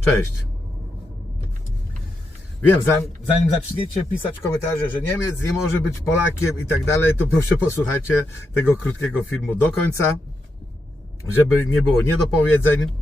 Cześć. Wiem, zanim, zaczniecie pisać komentarze, że Niemiec nie może być Polakiem i tak dalej, to proszę posłuchajcie tego krótkiego filmu do końca, żeby nie było niedopowiedzeń.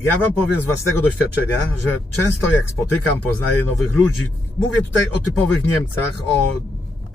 Ja Wam powiem z własnego doświadczenia, że często jak spotykam, poznaję nowych ludzi, mówię tutaj o typowych Niemcach, o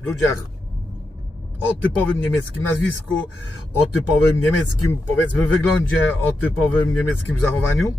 ludziach o typowym niemieckim nazwisku, o typowym niemieckim, powiedzmy, wyglądzie, o typowym niemieckim zachowaniu.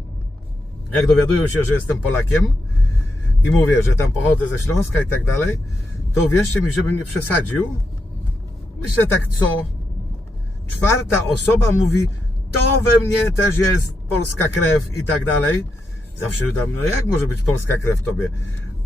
Jak dowiadują się, że jestem Polakiem i mówię, że tam pochodzę ze Śląska i tak dalej, to uwierzcie mi, żebym nie przesadził. Myślę tak, co czwarta osoba mówi, to we mnie też jest polska krew i tak dalej. Zawsze pytam, no jak może być polska krew w tobie?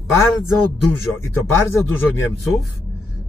Bardzo dużo i to bardzo dużo Niemców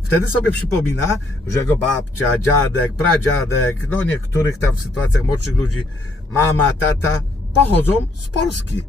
wtedy sobie przypomina, że jego babcia, dziadek, pradziadek, no niektórych tam w sytuacjach młodszych ludzi, mama, tata pochodzą z Polski.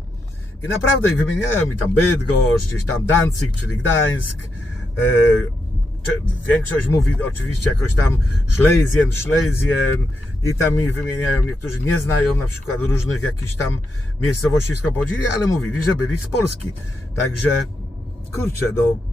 I naprawdę wymieniają mi tam Bydgoszcz, gdzieś tam Danzig, czyli Gdańsk. e, Większość mówi oczywiście jakoś tam Schlesien, Schlesien i tam mi wymieniają, niektórzy nie znają na przykład różnych jakichś tam miejscowości skąd pochodzili, ale mówili, że byli z Polski. Także kurczę, no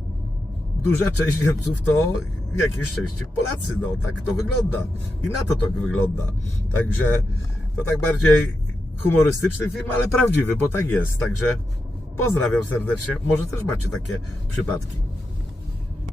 duża część Niemców to jakieś szczęście Polacy, no tak to wygląda i na to tak wygląda. Także to tak bardziej humorystyczny film, ale prawdziwy, bo tak jest. Także pozdrawiam serdecznie. Może też macie takie przypadki.